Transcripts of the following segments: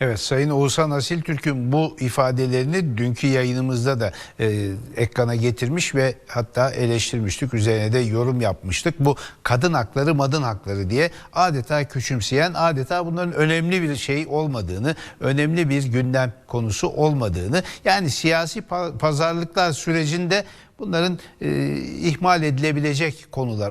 Evet Sayın Oğuzhan Asil Türk'ün bu ifadelerini dünkü yayınımızda da e, ekrana getirmiş ve hatta eleştirmiştik. Üzerine de yorum yapmıştık. Bu kadın hakları madın hakları diye adeta küçümseyen adeta bunların önemli bir şey olmadığını, önemli bir gündem konusu olmadığını yani siyasi pa- pazarlıklar sürecinde bunların e, ihmal edilebilecek konular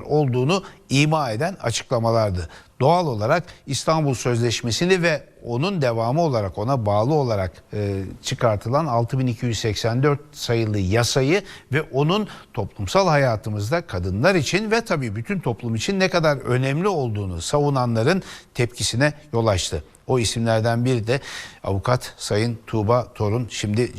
olduğunu ima eden açıklamalardı. Doğal olarak İstanbul Sözleşmesi'ni ve onun devamı olarak ona bağlı olarak e, çıkartılan 6284 sayılı yasayı ve onun toplumsal hayatımızda kadınlar için ve tabii bütün toplum için ne kadar önemli olduğunu savunanların tepkisine yol açtı. O isimlerden biri de avukat Sayın Tuğba Torun şimdi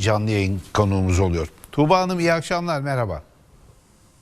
canlı yayın konuğumuz oluyor. Tuğba Hanım iyi akşamlar merhaba.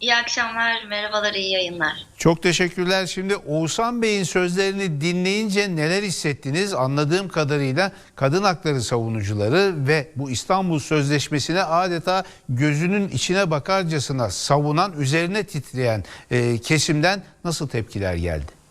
İyi akşamlar, merhabalar, iyi yayınlar. Çok teşekkürler. Şimdi Oğuzhan Bey'in sözlerini dinleyince neler hissettiniz? Anladığım kadarıyla kadın hakları savunucuları ve bu İstanbul Sözleşmesi'ne adeta gözünün içine bakarcasına savunan, üzerine titreyen e, kesimden nasıl tepkiler geldi?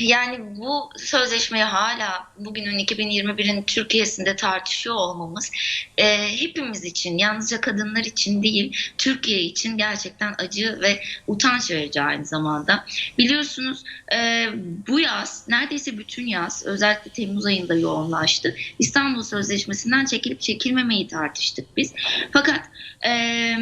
Yani bu sözleşmeyi hala bugünün 2021'in Türkiye'sinde tartışıyor olmamız e, hepimiz için, yalnızca kadınlar için değil, Türkiye için gerçekten acı ve utanç verici aynı zamanda. Biliyorsunuz e, bu yaz, neredeyse bütün yaz, özellikle Temmuz ayında yoğunlaştı. İstanbul Sözleşmesi'nden çekilip çekilmemeyi tartıştık biz. Fakat e,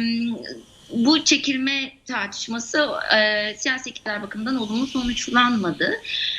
bu çekilme tartışması e, siyasi iktidar bakımından olumlu sonuçlanmadı.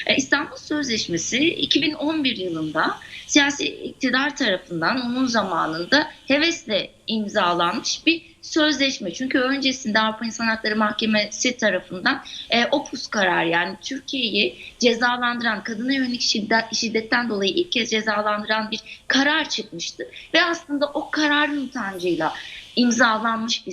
E, İstanbul Sözleşmesi 2011 yılında siyasi iktidar tarafından onun zamanında hevesle imzalanmış bir sözleşme. Çünkü öncesinde Avrupa İnsan Hakları Mahkemesi tarafından e, OPUS karar yani Türkiye'yi cezalandıran, kadına yönelik şiddet, şiddetten dolayı ilk kez cezalandıran bir karar çıkmıştı. Ve aslında o kararın utancıyla imzalanmış bir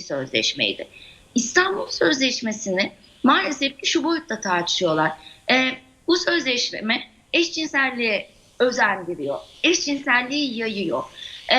sözleşmeydi. İstanbul Sözleşmesi'ni maalesef şu boyutta tartışıyorlar. E, bu sözleşme eşcinselliğe özendiriyor. Eşcinselliği yayıyor. E,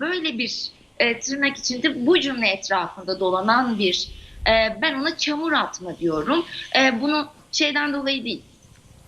böyle bir e, tırnak içinde bu cümle etrafında dolanan bir e, ben ona çamur atma diyorum. E, bunu şeyden dolayı değil.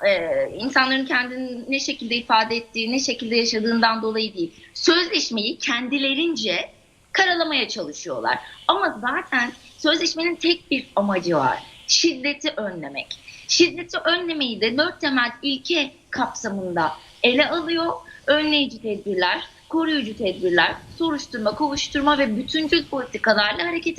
E, insanların kendini ne şekilde ifade ettiği, ne şekilde yaşadığından dolayı değil. Sözleşmeyi kendilerince karalamaya çalışıyorlar. Ama zaten sözleşmenin tek bir amacı var. Şiddeti önlemek. Şiddeti önlemeyi de dört temel ilke kapsamında ele alıyor. Önleyici tedbirler, koruyucu tedbirler, soruşturma, kovuşturma ve bütüncül politikalarla hareket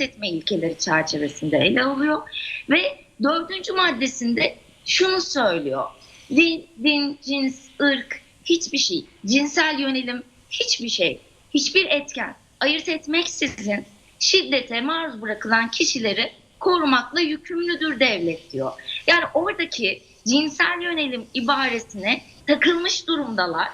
etme ilkeleri çerçevesinde ele alıyor. Ve dördüncü maddesinde şunu söylüyor. Din, din, cins, ırk, hiçbir şey, cinsel yönelim, hiçbir şey, hiçbir etken ayırt etmeksizin şiddete maruz bırakılan kişileri korumakla yükümlüdür devlet diyor. Yani oradaki cinsel yönelim ibaresine takılmış durumdalar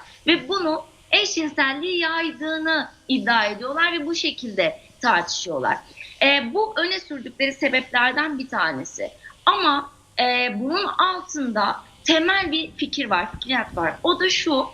ve bunu eşcinselliği yaydığını iddia ediyorlar ve bu şekilde tartışıyorlar. E, bu öne sürdükleri sebeplerden bir tanesi. Ama e, bunun altında temel bir fikir var, fikriyat var. O da şu,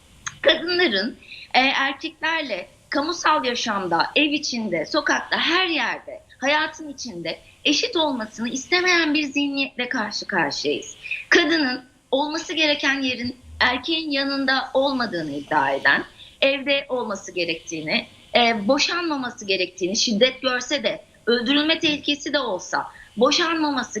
kadınların e, erkeklerle kamusal yaşamda, ev içinde, sokakta, her yerde, hayatın içinde eşit olmasını istemeyen bir zihniyetle karşı karşıyayız. Kadının olması gereken yerin erkeğin yanında olmadığını iddia eden, evde olması gerektiğini, e, boşanmaması gerektiğini, şiddet görse de, öldürülme tehlikesi de olsa boşanmaması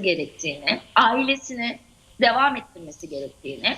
gerektiğini, ailesini devam ettirmesi gerektiğini,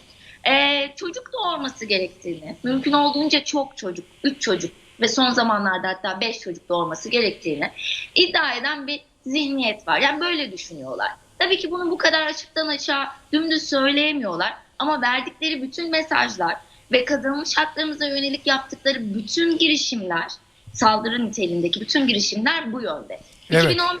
e, çocuk doğurması gerektiğini, mümkün olduğunca çok çocuk, 3 çocuk ve son zamanlarda hatta 5 çocuk doğurması gerektiğini iddia eden bir zihniyet var. Yani böyle düşünüyorlar. Tabii ki bunu bu kadar açıktan açığa dümdüz söyleyemiyorlar ama verdikleri bütün mesajlar ve kazanılmış haklarımıza yönelik yaptıkları bütün girişimler, saldırı niteliğindeki bütün girişimler bu yönde. Evet. 2010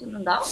yılında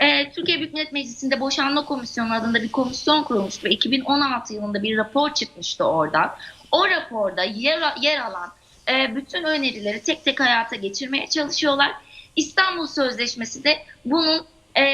e, Türkiye Büyük Millet Meclisi'nde Boşanma Komisyonu adında bir komisyon kurulmuştu ve 2016 yılında bir rapor çıkmıştı oradan. O raporda yer, yer alan e, bütün önerileri tek tek hayata geçirmeye çalışıyorlar. İstanbul Sözleşmesi de bunun e,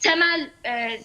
temel e,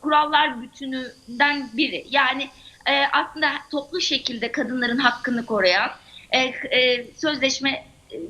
kurallar bütününden biri. Yani e, aslında toplu şekilde kadınların hakkını koruyan e, e, sözleşme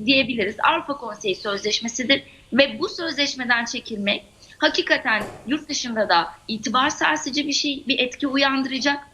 diyebiliriz. Avrupa Konseyi Sözleşmesi'dir ve bu sözleşmeden çekilmek hakikaten yurt dışında da itibar sarsıcı bir şey, bir etki uyandıracak.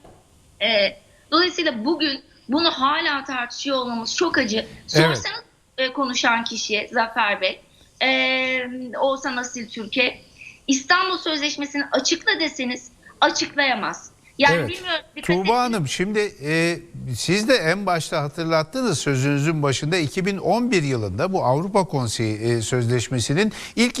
E, Dolayısıyla bugün bunu hala tartışıyor olmamız çok acı. Sorsanız e, konuşan kişiye Zafer Bey, e, Oğuzhan Asil Türkiye, İstanbul Sözleşmesi'ni açıkla deseniz açıklayamaz. Yani Evet. bilmiyorum. Tuğba Hanım şimdi e, siz de en başta hatırlattınız sözünüzün başında 2011 yılında bu Avrupa Konseyi e, Sözleşmesi'nin ilk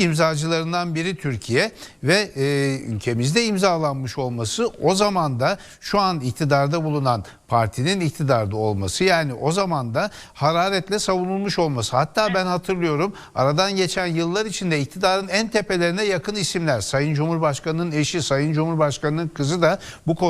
imzacılarından biri Türkiye ve e, ülkemizde imzalanmış olması o zaman da şu an iktidarda bulunan partinin iktidarda olması yani o zaman da hararetle savunulmuş olması. Hatta ben hatırlıyorum aradan geçen yıllar içinde iktidarın en tepelerine yakın isimler Sayın Cumhurbaşkanı'nın eşi Sayın Cumhurbaşkanı'nın kızı da bu konuda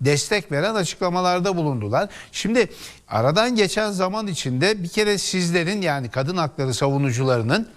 destek veren açıklamalarda bulundular. Şimdi aradan geçen zaman içinde bir kere sizlerin yani kadın hakları savunucularının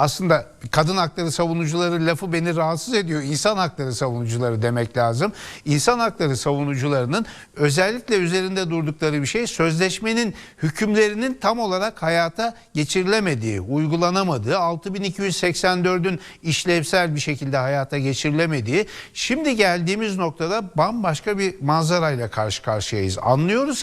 aslında kadın hakları savunucuları lafı beni rahatsız ediyor. İnsan hakları savunucuları demek lazım. İnsan hakları savunucularının özellikle üzerinde durdukları bir şey sözleşmenin hükümlerinin tam olarak hayata geçirilemediği, uygulanamadığı, 6284'ün işlevsel bir şekilde hayata geçirilemediği. Şimdi geldiğimiz noktada bambaşka bir manzarayla karşı karşıyayız. Anlıyoruz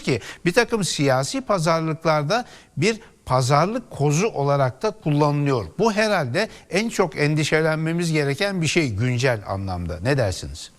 ki bir takım siyasi pazarlıklarda bir pazarlık kozu olarak da kullanılıyor. Bu herhalde en çok endişelenmemiz gereken bir şey güncel anlamda. Ne dersiniz?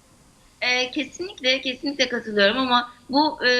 E, kesinlikle kesinlikle katılıyorum ama bu e,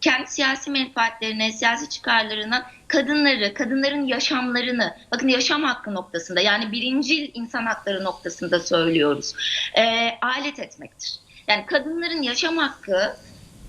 kendi siyasi menfaatlerine, siyasi çıkarlarına kadınları, kadınların yaşamlarını, bakın yaşam hakkı noktasında yani birincil insan hakları noktasında söylüyoruz. E, alet etmektir. Yani kadınların yaşam hakkı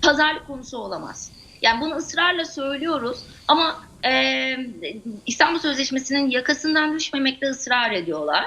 pazarlık konusu olamaz. Yani bunu ısrarla söylüyoruz ama e, İstanbul Sözleşmesi'nin yakasından düşmemekte ısrar ediyorlar.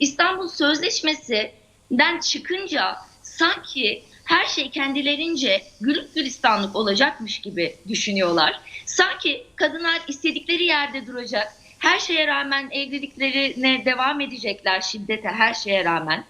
İstanbul Sözleşmesi'den çıkınca sanki her şey kendilerince gülük gülistanlık olacakmış gibi düşünüyorlar. Sanki kadınlar istedikleri yerde duracak, her şeye rağmen evliliklerine devam edecekler şiddete her şeye rağmen.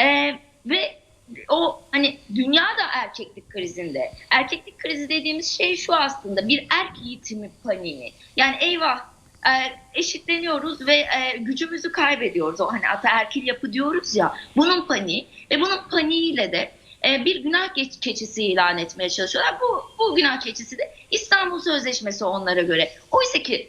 Ee, ve o hani dünya da erkeklik krizinde. Erkeklik krizi dediğimiz şey şu aslında bir erk yitimi paniği. Yani eyvah e, eşitleniyoruz ve e, gücümüzü kaybediyoruz. O hani ataerkil yapı diyoruz ya. Bunun paniği ve bunun paniğiyle de e, bir günah keçisi ilan etmeye çalışıyorlar. Bu, bu günah keçisi de İstanbul Sözleşmesi onlara göre. Oysa ki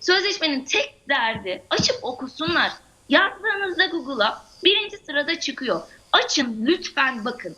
sözleşmenin tek derdi açıp okusunlar. Yazdığınızda Google'a birinci sırada çıkıyor. Açın lütfen bakın.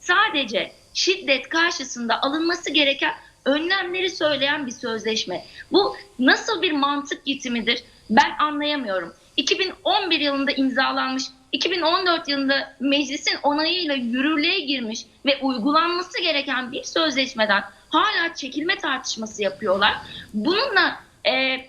Sadece şiddet karşısında alınması gereken önlemleri söyleyen bir sözleşme. Bu nasıl bir mantık yitimidir ben anlayamıyorum. 2011 yılında imzalanmış, 2014 yılında meclisin onayıyla yürürlüğe girmiş ve uygulanması gereken bir sözleşmeden hala çekilme tartışması yapıyorlar. Bununla e,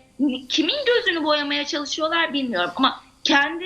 kimin gözünü boyamaya çalışıyorlar bilmiyorum ama kendi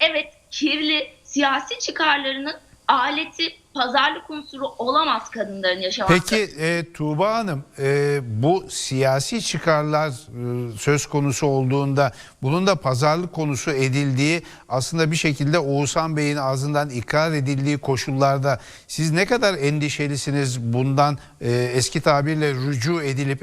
evet kirli siyasi çıkarlarının aleti pazarlık unsuru olamaz kadınların yaşam hakkı. Peki e, Tuğba Hanım e, bu siyasi çıkarlar e, söz konusu olduğunda bunun da pazarlık konusu edildiği aslında bir şekilde Oğuzhan Bey'in ağzından ikrar edildiği koşullarda siz ne kadar endişelisiniz bundan e, eski tabirle rücu edilip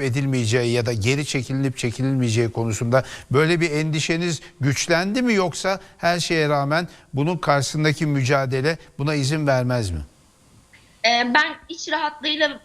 edilmeyeceği ya da geri çekilip çekilmeyeceği konusunda böyle bir endişeniz güçlendi mi yoksa her şeye rağmen bunun karşısındaki mücadele buna izin vermez mi? Ee, ben iç rahatlığıyla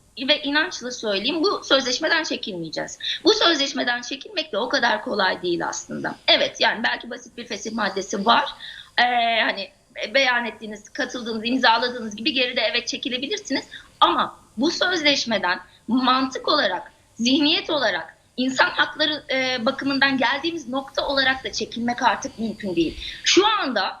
ve inançla söyleyeyim bu sözleşmeden çekilmeyeceğiz. Bu sözleşmeden çekilmek de o kadar kolay değil aslında. Evet yani belki basit bir fesih maddesi var. Ee, hani beyan ettiğiniz, katıldığınız, imzaladığınız gibi geride evet çekilebilirsiniz. Ama bu sözleşmeden mantık olarak, zihniyet olarak, insan hakları e, bakımından geldiğimiz nokta olarak da çekilmek artık mümkün değil. Şu anda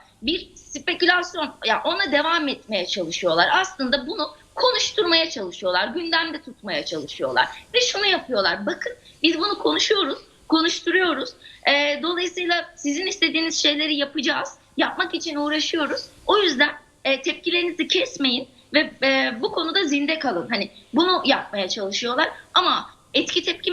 bir spekülasyon, yani ona devam etmeye çalışıyorlar. Aslında bunu konuşturmaya çalışıyorlar, gündemde tutmaya çalışıyorlar. Ve şunu yapıyorlar, bakın biz bunu konuşuyoruz, konuşturuyoruz. Ee, dolayısıyla sizin istediğiniz şeyleri yapacağız, yapmak için uğraşıyoruz. O yüzden e, tepkilerinizi kesmeyin ve e, bu konuda zinde kalın. Hani bunu yapmaya çalışıyorlar ama etki tepki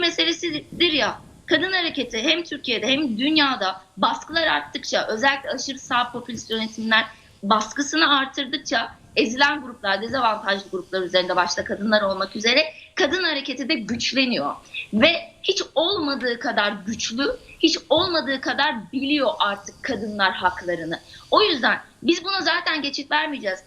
meselesidir ya. Kadın hareketi hem Türkiye'de hem dünyada baskılar arttıkça özellikle aşırı sağ popülist yönetimler baskısını artırdıkça ezilen gruplar, dezavantajlı gruplar üzerinde başta kadınlar olmak üzere kadın hareketi de güçleniyor. Ve hiç olmadığı kadar güçlü, hiç olmadığı kadar biliyor artık kadınlar haklarını. O yüzden biz buna zaten geçit vermeyeceğiz.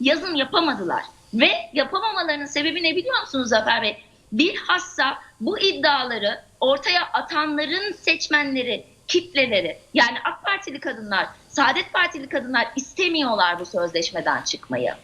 Yazın yapamadılar. Ve yapamamalarının sebebi ne biliyor musunuz Zafer Bey? Bilhassa bu iddiaları ortaya atanların seçmenleri, kitleleri yani AK Partili kadınlar, Saadet Partili kadınlar istemiyorlar bu sözleşmeden çıkmayı.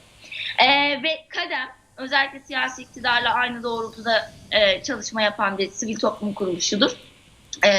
Ee, ve Kadem özellikle siyasi iktidarla aynı doğrultuda e, çalışma yapan bir sivil toplum kuruluşudur. E,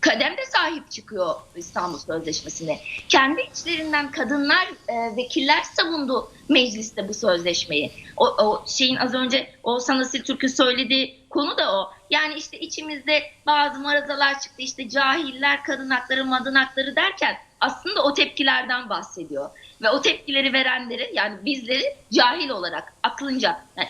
Kadem de sahip çıkıyor İstanbul Sözleşmesi'ne. Kendi içlerinden kadınlar, e, vekiller savundu mecliste bu sözleşmeyi. O, o şeyin az önce Oğuzhan Asil Türk'ün söylediği konu da o. Yani işte içimizde bazı marazalar çıktı işte cahiller, kadın hakları, madın hakları derken aslında o tepkilerden bahsediyor. Ve o tepkileri verenleri yani bizleri cahil olarak aklınca yani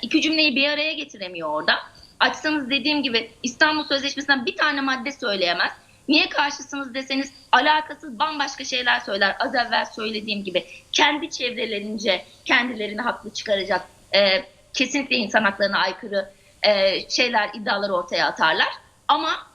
iki cümleyi bir araya getiremiyor orada. Açsanız dediğim gibi İstanbul Sözleşmesi'nden bir tane madde söyleyemez. Niye karşısınız deseniz alakasız bambaşka şeyler söyler. Az evvel söylediğim gibi kendi çevrelerince kendilerini haklı çıkaracak e, kesinlikle insan haklarına aykırı e, şeyler iddiaları ortaya atarlar. Ama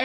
e,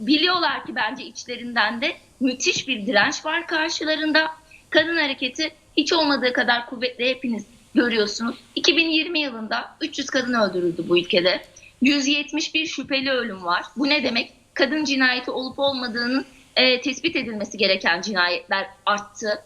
biliyorlar ki bence içlerinden de müthiş bir direnç var karşılarında. Kadın hareketi hiç olmadığı kadar kuvvetli hepiniz görüyorsunuz. 2020 yılında 300 kadın öldürüldü bu ülkede. 171 şüpheli ölüm var. Bu ne demek? Kadın cinayeti olup olmadığının e, tespit edilmesi gereken cinayetler arttı.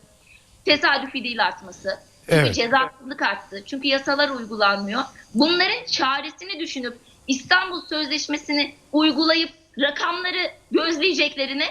Tesadüfi değil artması. Çünkü Evet. cezasızlık arttı. Çünkü yasalar uygulanmıyor. Bunların çaresini düşünüp İstanbul Sözleşmesi'ni uygulayıp rakamları gözleyeceklerine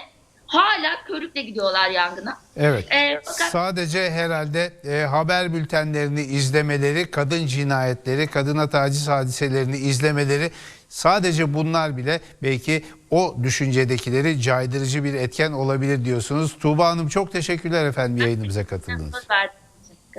hala körükle gidiyorlar yangına. Evet. E, fakat Sadece herhalde e, haber bültenlerini izlemeleri, kadın cinayetleri, kadına taciz hadiselerini izlemeleri sadece bunlar bile belki o düşüncedekileri caydırıcı bir etken olabilir diyorsunuz. Tuğba Hanım çok teşekkürler efendim yayınımıza katıldınız.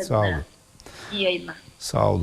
Sağ olun. İyi yayınlar. Sağ olun.